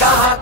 कहा